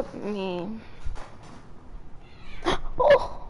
took me. Oh!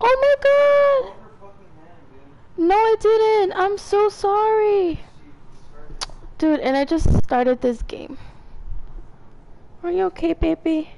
Oh my god! No, I didn't. I'm so sorry. Dude, and I just started this game. Are you okay, baby?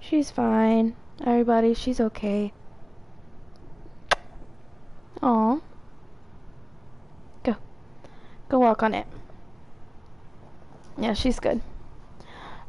She's fine. Everybody, she's okay. Aw. Go. Go walk on it. Yeah, she's good.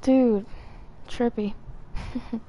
Dude, trippy.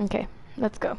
okay, let's go.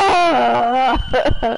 Ah!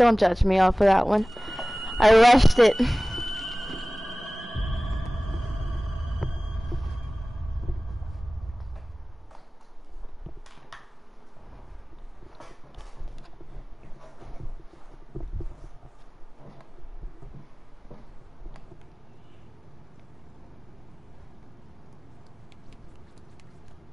Don't judge me off of that one. I rushed it.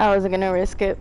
I wasn't gonna risk it.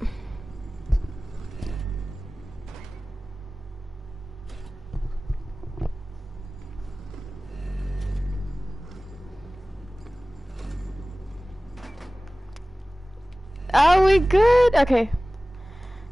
Are we good? Okay.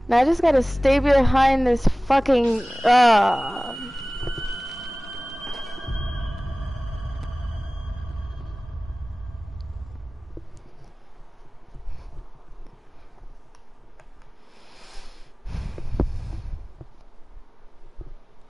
Now I just gotta stay behind this fucking, uh...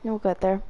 We'll get there.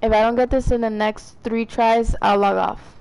If I don't get this in the next three tries, I'll log off.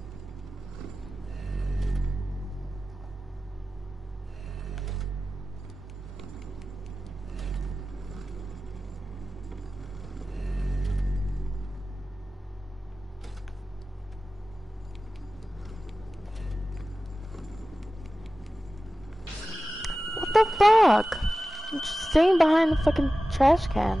Fucking trash can.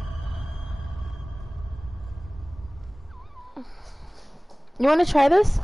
You wanna try this?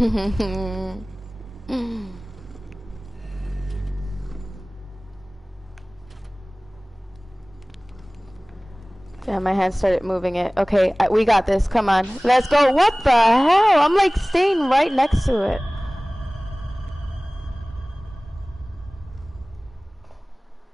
Yeah, my hand started moving it. Okay, we got this. Come on. Let's go. What the hell? I'm like staying right next to it.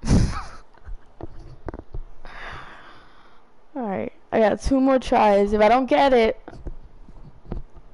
Alright. I got two more tries. If I don't get it,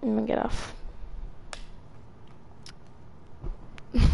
I'm gonna get off.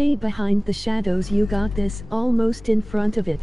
Stay behind the shadows, you got this, almost in front of it.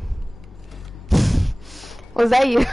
Was that you?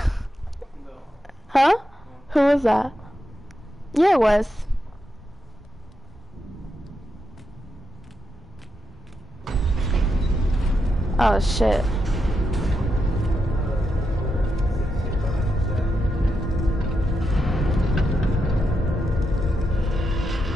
Huh? Who was that? Yeah, it was. Oh shit.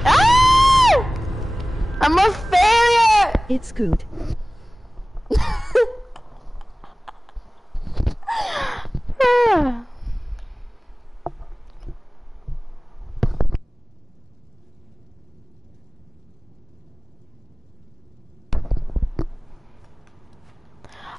Ah! I'm a failure! It's good.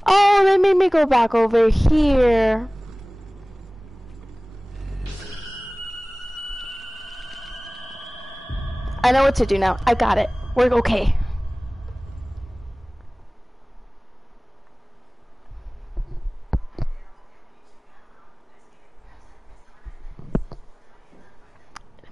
Oh, they made me go back over here. I know what to do now. I got it. We're okay.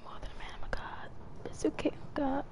more than a man, oh my god. It's okay, oh god.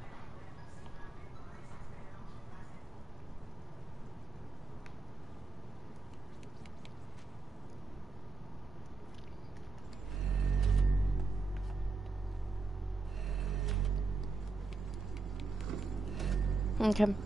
Okay.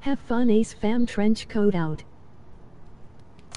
Have fun, Ace Fam trench coat out.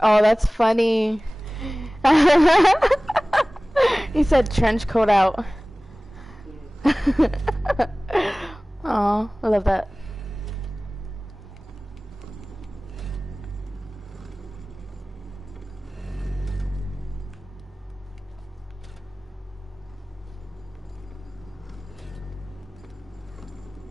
Oh, that's funny. he said trench coat out. Oh, I love that.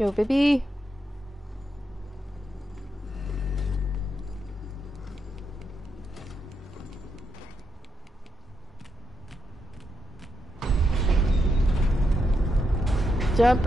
Go, baby. Jump.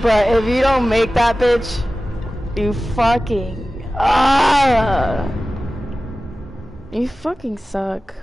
But if you don't make that bitch, you fucking ah, you fucking suck.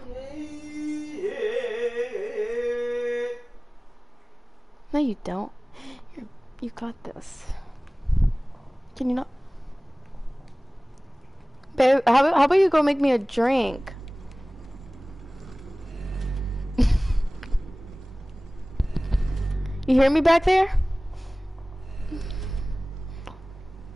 No, you don't. You're, you got this. Can you not? Babe, how, how about you go make me a drink? you hear me back there?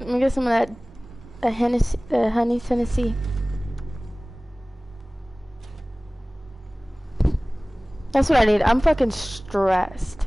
Let me get some of that, the Hennessy, the honey Tennessee. That's what I need. I'm fucking stressed.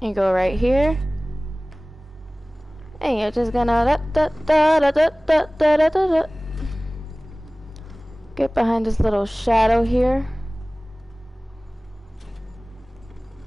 You go right here. And you're just gonna da, da, da, get behind this little shadow here.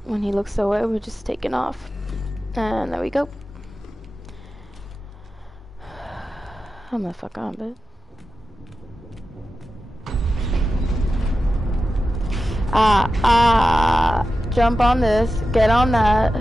When he looks away, we're just taking off. And there we go. I'm gonna fuck on, bitch. Ah, ah, jump on this, get on that.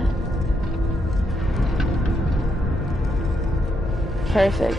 Perfect.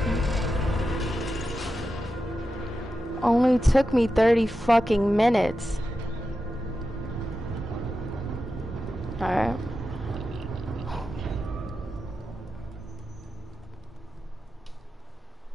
Only took me 30 fucking minutes. Alright.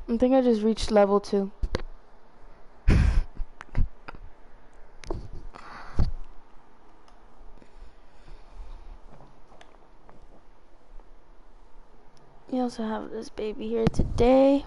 I think I just reached level two. We also have this baby here today.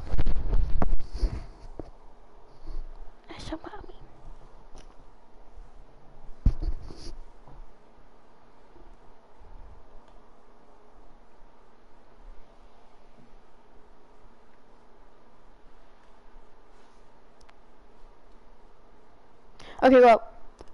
Okay, well,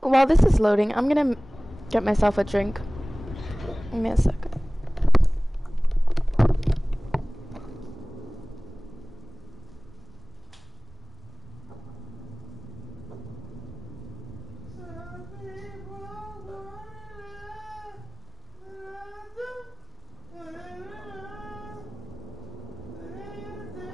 while this is loading, I'm gonna get myself a drink. Give me a second.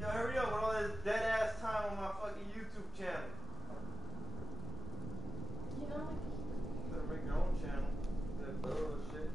Yo, hurry up with all this dead ass time on my fucking YouTube channel. You know, Better make your own channel. That bullshit.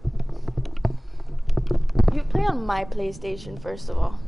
you play on my PlayStation first of all.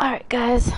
Alright, guys.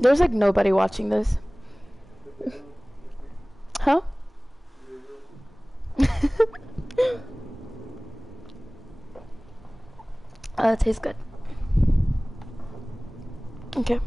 There's like nobody watching this. Huh? oh, that tastes good. Okay.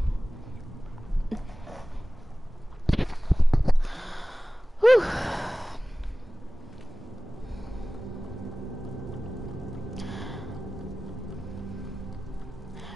Whew.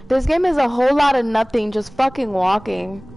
This game is a whole lot of nothing, just fucking walking.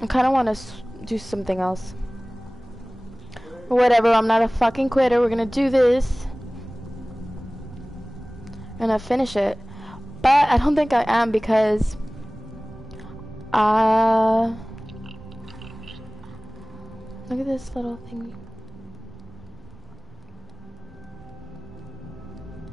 I kind of want to do something else. Whatever, I'm not a fucking quitter. We're gonna do this. And I finish it. But I don't think I am because uh Look at this little thing.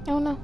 Oh no.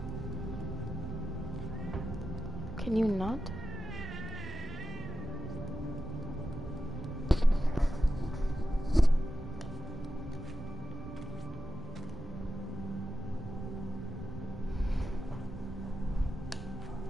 Can you not?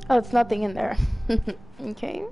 Oh, it's nothing in there. okay.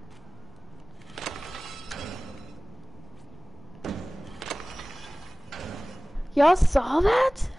Y'all saw that?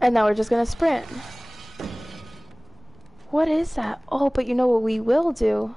And now we're just gonna sprint. What is that? Oh, but you know what we will do?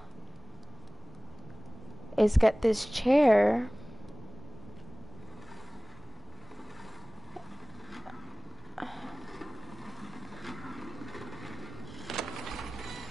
Is get this chair.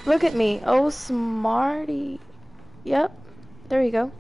Look at me. Oh, smarty. Yep. There you go.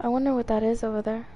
I wonder what that is over there.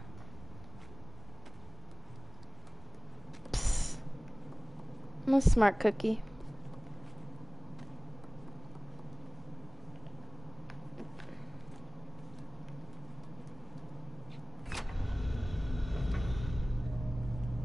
I'm a smart cookie.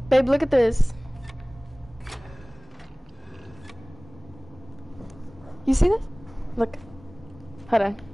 Babe, look at this. You see this? Look. Hold on.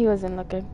He wasn't looking.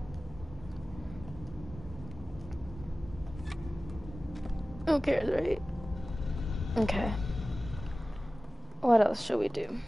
Who cares, right? Okay. What else should we do?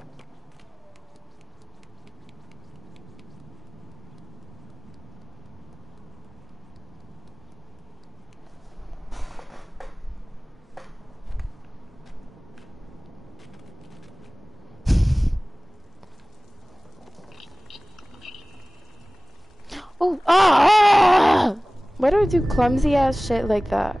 Oh, ah! Why do clumsy ass shit like that?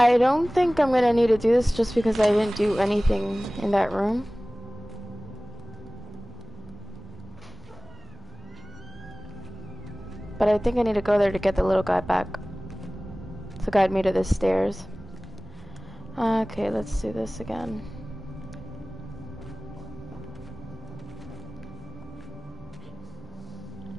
I don't think I'm gonna need to do this just because I didn't do anything in that room. But I think I need to go there to get the little guy back. To guide me to the stairs. Okay, let's do this again.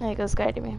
There he goes guiding me.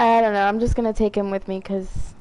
I don't know. I'm just gonna take him with me because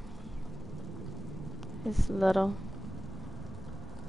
he's little.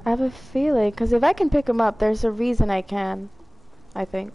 I have a feeling because if I can pick him up, there's a reason I can. I think.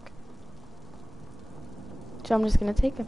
So I'm just gonna take him.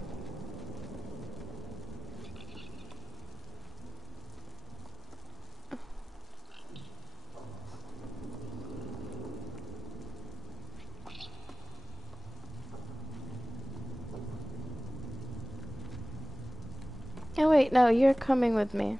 Oh wait, no, you're coming with me.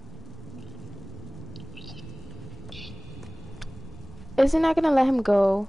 Is he not gonna let him go?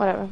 Whatever.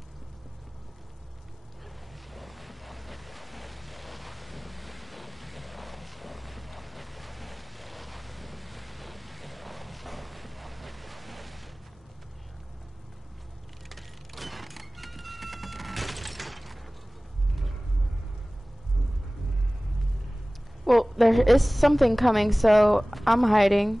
Well, there is something coming, so I'm hiding.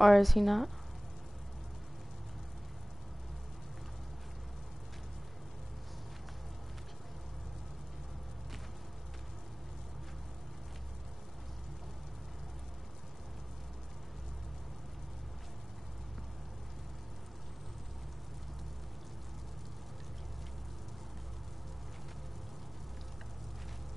Or is he not?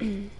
嗯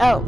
Oh.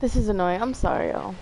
This is annoying. I'm sorry, y'all.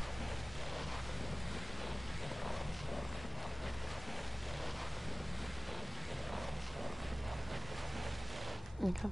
Okay.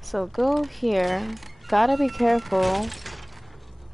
So go here. Gotta be careful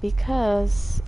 because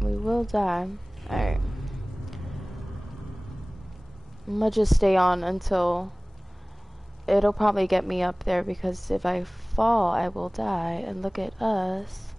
we will die. Alright. I'm gonna just stay on until it'll probably get me up there because if I fall, I will die. And look at us.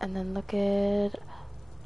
And then look at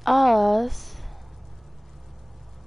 us.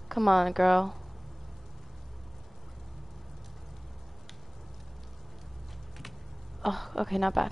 Come on, girl. Oh, okay, not bad.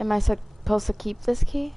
Am I supposed to keep this key?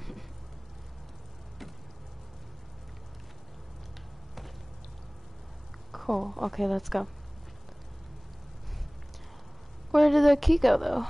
cool. Okay, let's go. Go, though?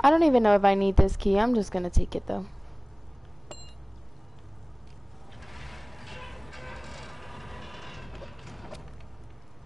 I don't even know if I need this key. I'm just gonna take it, though.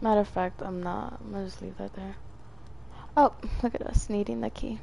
Matter of fact, I'm not. I'm gonna just leave that there. Oh, look at us needing the key.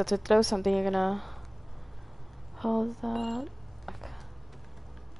So to throw something, you're gonna hold that.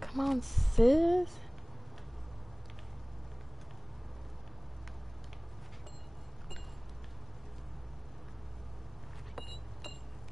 Come on, sis.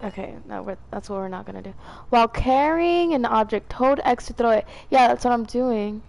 Okay, no, that's what we're not gonna do. While carrying an object, hold X to throw it. Yeah, that's what I'm doing.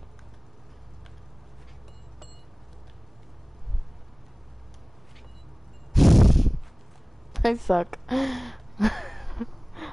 I suck.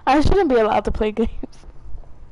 I shouldn't be allowed to play games.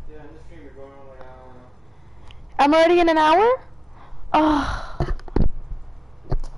Yeah, in this stream going on like I don't know. I'm already in an hour? Oh.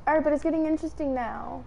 Alright, but it's getting interesting now.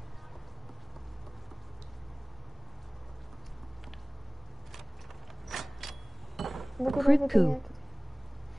Look at Crit everything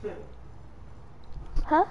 poo. I- Huh?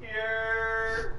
Here.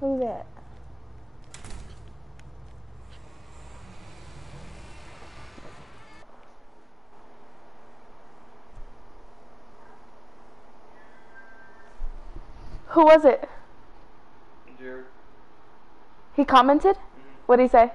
Who's that? Who was it? Jared. He commented? Mm-hmm. What did he say?